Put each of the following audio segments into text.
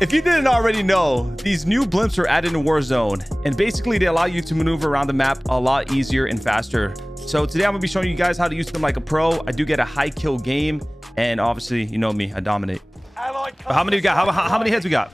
If you didn't already know, these new blimps are added in Warzone, and basically they allow you to maneuver around the map a lot easier and faster. So today I'm gonna be showing you guys how to use them like a pro. I do get a high kill game, and obviously, you know me, I dominate. But how many we got? How, how, how many heads we got?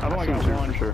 I've only got one. Sure.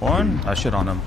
One? I shit on him.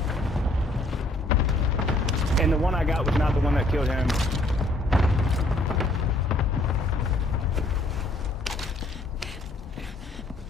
And the one I got was not the one that killed him.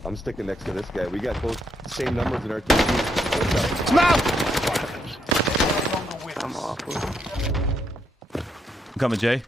I'm sticking next to this guy. We got both same numbers in our KG. Smoke! I'm awful. I'm coming, Jay.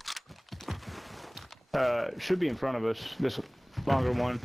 Uh, should be in front of us. This longer one.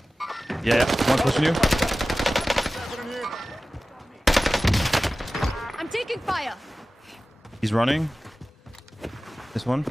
Yeah, yeah. One pushing you. I'm taking fire. He's running. This one.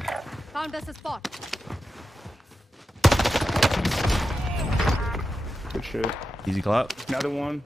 Found us a spot. Shit. Easy clap. Another one.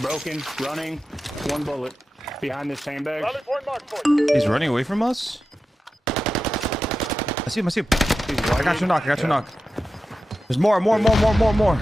Broken. Running. One bullet. Behind this sandbag. He's running away from us. I see him. I see him. I got your knock. I got your knock. There's more, more, more, more, more, more.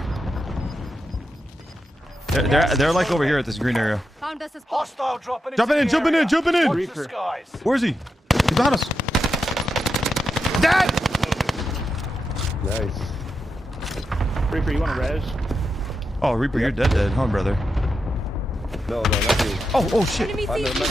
They're, they're, they're like over here at this green area. Found us a spot. Hostile dropping Jumping in, into the jumping in, area. jumping in. Watch the Reaper. skies. Where is he? He's behind us. Dad! Nice. Reaper, you want to res? Oh, Reaper, you're dead, dead, huh, brother? No, no, not me. Oh, oh, shit. Enemy I'm the sees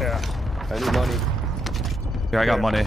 Yeah. I need money. Here, I got money.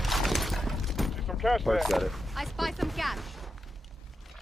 Parts got it. I spy some cash.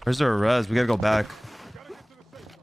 Where's their res? We gotta go back.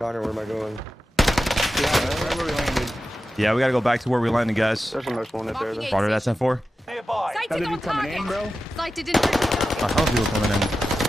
Connor, where am I going? Yeah, where we landed. Yeah, we gotta go back to where we landed, guys. There's a nice one up there. Marking though. eight Roger that, station. 10-4. Nearby. Sighted Another on target. in, bro. Sighted in front. A hell people coming in.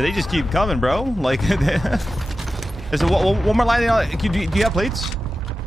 They just keep coming, bro. Like, there's a, one, one more line. Do you, do you have plates?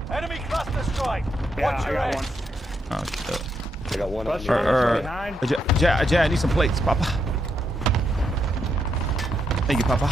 Enemy cluster strike. Yeah, Watch I your got head. one. Oh, shit. I got one on Plus me. Or, or, Jay, Jay, Jay, I need some plates, Papa. Thank you, Papa.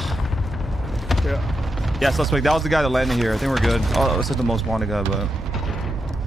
Yeah. Yeah, suspect. That was the guy that landed here. I think we're good. Oh, this is the most wanted guy, but.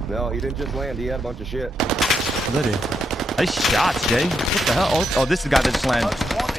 No, he didn't just land. He had a bunch of shit. Oh, did he? Nice shots, Jay. What the hell? Oh, oh, this is the guy that just landed.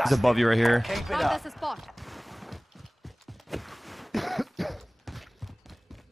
Most. He's above you right here. Keep it oh, up. us a spot.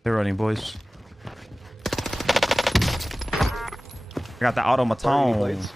They're running, boys. I got the automaton. Plates.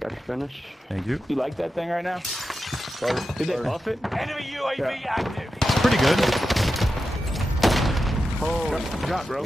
Got to finish. Thank you. You like that thing right now? Sorry. Did they buff it? Enemy UAV Yeah. active. Pretty good. Oh, drop, bro.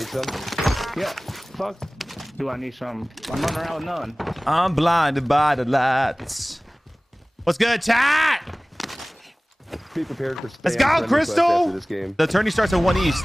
Yeah. Fuck. Do I need some? I'm running around with none. I'm blinded by the lights. What's good, chat? Be prepared for Let's go, Crystal! This game. The tourney starts at 1 East.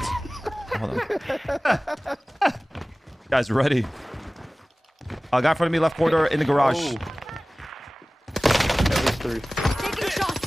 Hold on. Guys, ready. Uh, guy in front of me, left corridor, in the garage. Oh, At least three. Taking shots.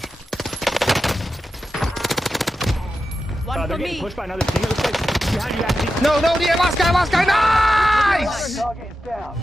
One Uh, for me. pushed by another team. Looks like behind you, Ashley. No, no, yeah, last guy, last guy. Nice! Target is down.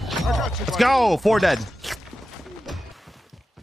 Let's go. Four dead.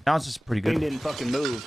Now it's just pretty Team good. didn't fucking move.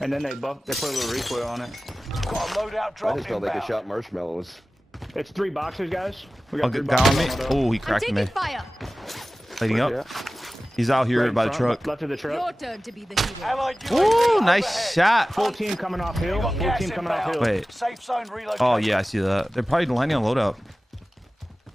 And then they buff. They put a little recoil on it. Got a loadout I just felt like I inbound. shot marshmallows. It's three boxers, guys. We Oh, got three good guy on me. boxers. Oh, he I'm cracked taking me. fire. Lighting Yeah. up. He's out here Right in by the truck. Left of the Your truck. turn to be the hero. Allied UAV Ooh, nice overhead. shot. Full team coming off hill. Full team coming off hill. Wait. Safe zone relocated. Oh, yeah, I see that. They're probably landing on loadout.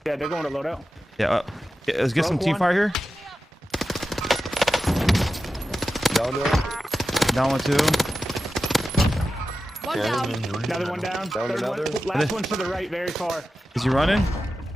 Yeah, they're going to load out. Yeah, uh, yeah, let's get some Broke team one. fire here. Down there. Down one, two. One down. Another one down. Down Third one. another. Last one's to the right, very far. Is he running?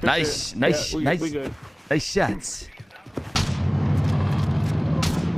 Good Nice, shit. nice, Yeah, we, nice, We good. nice shots.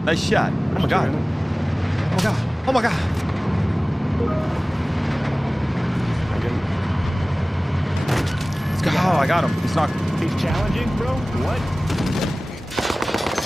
Nice shot. Oh my god. Oh my god. Oh my god. Let's go. Oh, I got him. He's not. He's challenging, bro. What?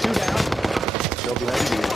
Two down. Still behind you.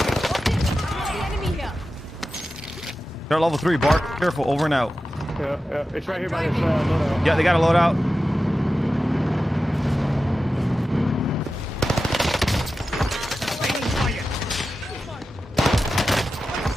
They're level three. Bart, careful. Over and out. Yeah, yeah. It's right here by this uh, loadout. Yeah, they got a loadout.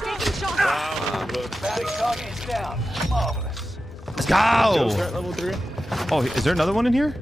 Taking shots. Bounty target is down. Marvelous. Let's go. level three. Oh, is there another one in here?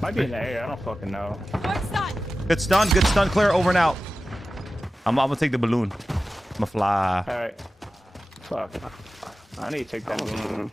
Might be in the A. I don't fucking know. Good stun. Good stun. Good stun. Clear. Over and out. I'm, I'm gonna take the balloon. I'm gonna fly. All right. Fuck. I need to take that balloon.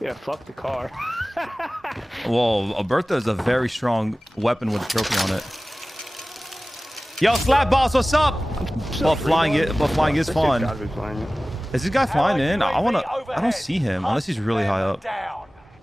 Yeah, fuck the car. Whoa, a Bertha is a very strong weapon with a trophy on it. Yo, Slap Boss, what's up? But flying it, but flying is fun. gotta be flying. Is this guy flying in? I wanna. I don't see him unless he's really high up.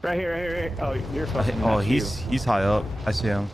Right here, right here, right here. Oh, you're fucking. Oh, he's you. he's high up. I see him.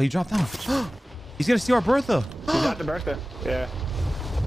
Oh, he dropped down. he's gonna steal our Bertha. He's at the Bertha. Yeah.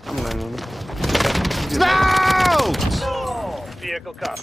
I'm landing. Smoke! Vehicle copy.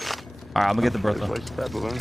All right, I'm gonna get the Bertha. Place that balloon.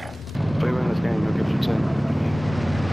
Play around this game. You'll get your 10.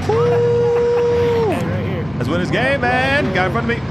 Hey, right. Let's win this game, man. Guy in front of me.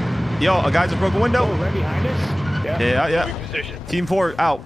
Yo, a guy's a broken Oh, window. right behind us. Yeah. Yeah, yeah. Team four out.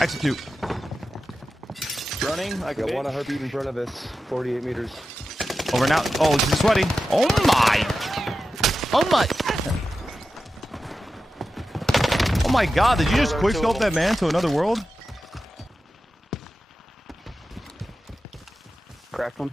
Execute. Running I a Got bitch. one heartbeat in front of us. 48 meters. Over now. Oh, he's sweaty. Oh my. Oh my. Oh my god, did you just quick scope that man to another world? Cracked one.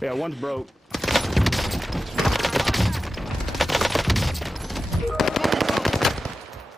Yeah, one's broke.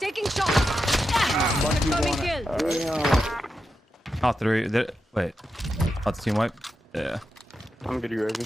Taking shots. Ah, confirming kill. Oh, three. Did- wait. Oh, it's team wipe? Yeah. I'm gonna get you ready.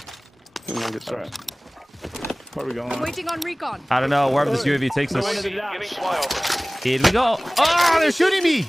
I'm gonna get All right. Where are we going? I'm Waiting on recon. I don't know. Wherever this UAV takes us. Going to the Giving docks. flyover. Here we go. Oh, they're shooting me.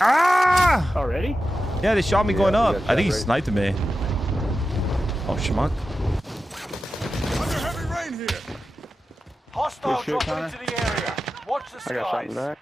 Ah! Already? Yeah, they shot me going we up. got I think he shot right. sniped me. Oh, schmuck. Hostile Good shit, dropping Connor. into the area. Watch the skies. I got shot in the back.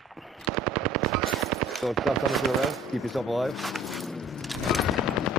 Don't stop coming to the left. Keep yourself alive.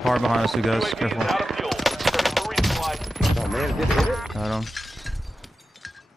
Hard behind us, you guys. Careful. out of fuel. Ready for resupply. Oh man, did hit it? I don't.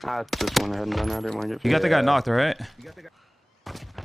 I just went ahead and done that. I didn't want to get. You got the guy knocked, all right?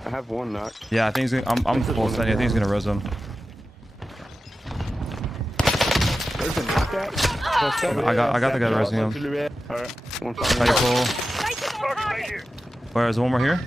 I have one knocked. Yeah, I think he's gonna, I'm, I'm full standing. I think he's gonna res him. There's a knockout. I got, I got the guy resing him. All right. One How final. you cool? Sighted on target. Where is one more here?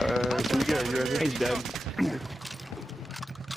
Uh, can you get a UAV? He's dead.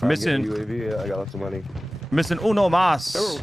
Missing, UAV. I got lots of money. missing uno mas. There were,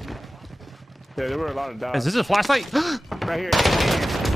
yeah, there were a lot of dogs. Is this a flashlight? right here?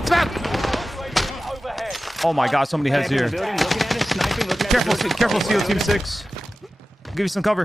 Snap! UAV. Oh my god, somebody heads here. building, looking at it, sniping, Careful, building. careful, Oh, Seal yeah. Team 6. I'll give you some cover.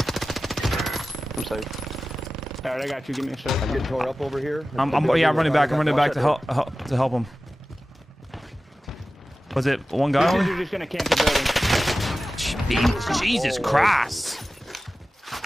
I'm safe. All right, I got you. Give me a shot. I'm getting tore up over here. I'm, I'm yeah, I'm running back. I'm running back to help, help to help him. Was it one guy You're just gonna camp the building. Jesus Christ.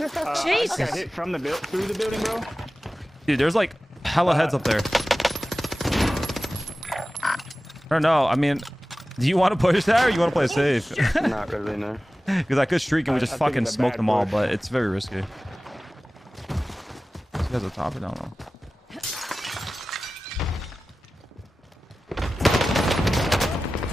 Uh, I got hit from the build through the building, bro. Dude, there's like hella heads up there. I don't know. I mean, do you want to push that or you want to play safe? Not really, no. Because I could streak and we just I think fucking smoke bad them all, but it's very risky. These guys are top or down low.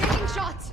Taking shots.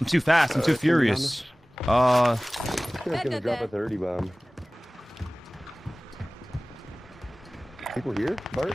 I'm too fast. I'm too Uh, can you be furious. Uh, I think I'm gonna drop a 30 bomb. People here? Bart?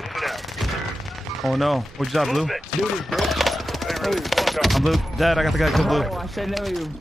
oh no. Good job, Blue. Dude is broke. I'm Blue. Dad, I got the guy killed Blue. Oh, I said no. You.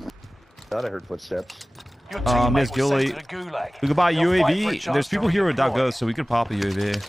Thought I heard footsteps. Your teammate um, Miss was Gilly. sent to the gulag. We could buy a They'll fight for a UAV. There's people here with redeploy. .go, so we could pop a UAV.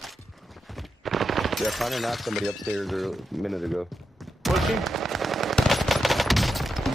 Yeah, Connor knocked somebody upstairs a minute ago. Pushing.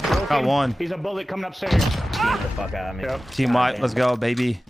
Broken. Got one. He's a bullet coming upstairs. Get the fuck out of me. Yep. Team white. Let's go, baby.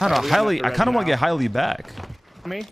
I don't know. we Highly. I kind of want to get highly back. Me?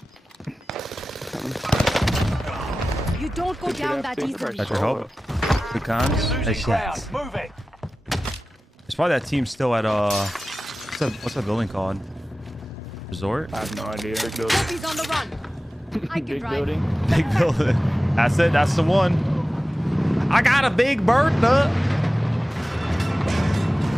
You don't go down that easily. That's your hope. Pecans. Hey, Losing shit. ground. Move it. It's probably that team still at uh. What's that? What's that building called? Resort. I have no idea. Big Trophies on the run. I can Big drive. building. Big building. That's it. That's the one. I got a big Bertha.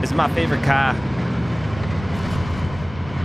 This is my favorite car.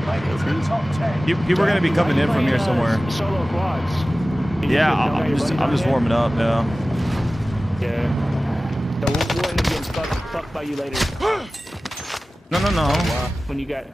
Make it the top 10. You, people are gonna be coming in from here somewhere. Solo quads. Yeah, I- don't got I'm just I'm just warming up. Yeah. Yeah. So we'll, we'll end up getting fucked, fucked by you later. No, no, no. When you got.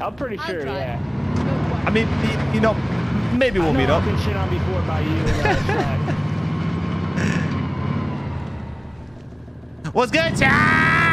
I'm pretty sure, drive. yeah. I mean, y- you know, maybe we'll I know meet up. I've been shit on before by you. And Shaq. What's good, chat?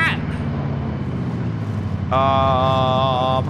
Uh,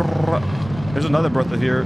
there's another Bertha here.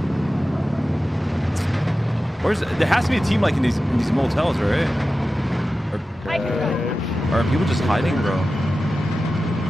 Where's there has to be a team like in these in these motels, right? I can run. Or are people just hiding, bro?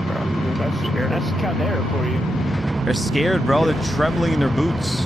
bro, that's scared. That's Caldera for you. They're scared, bro. They're trembling in their boots.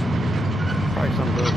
Probably some bush.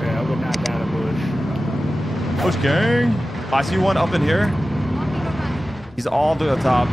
Yeah, I would knock down a bush. Push gang. I see one up in here. Marking a run. He's all the way up top.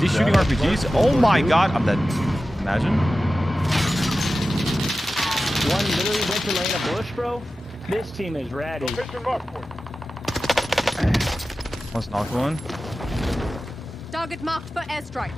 Oh. Is he shooting RPGs? Oh my god, I'm dead. Imagine. One literally went to lane a bush, bro. This team is ratty. Location marked. Let's knock one. Target marked for airstrike.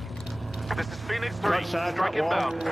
This is Phoenix 3. Right side, Strike right wall. inbound.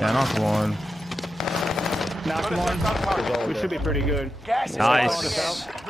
Yeah, knock one. Knock one. We should be pretty good. Gas Nice. closing in.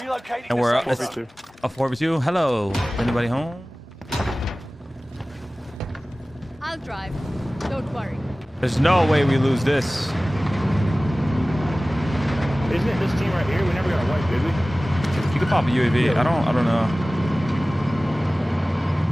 Relocating And we're up. a 4 2 Hello. Anybody home? I'll drive. Don't worry. There's no way we lose this. Isn't it this team right here? We never got a wipe, did we? You could pop a UAV. I don't. I don't know.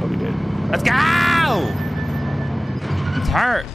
Oh, we did. Let's go! I'm tired.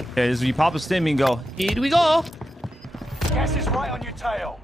Okay, this is when you pop a stim and go, here we go. Gas is right on your tail.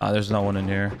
Ah, there's no one in here.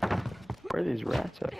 Where are these rats at?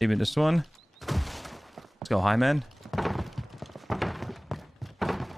Maybe this one. Let's go, high man.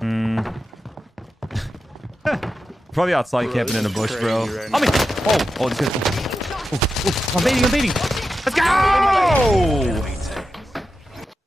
Hmm. Probably outside Bro, camping in a bush, bro. crazy right I mean, oh, oh, it's good. Oh, oh, I'm baiting, I'm baiting. Let's go!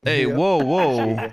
Hey, whoa, whoa.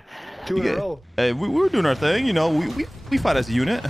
Two in a row. Hey, we, we were doing our thing, you know. We, we, we fight as a unit.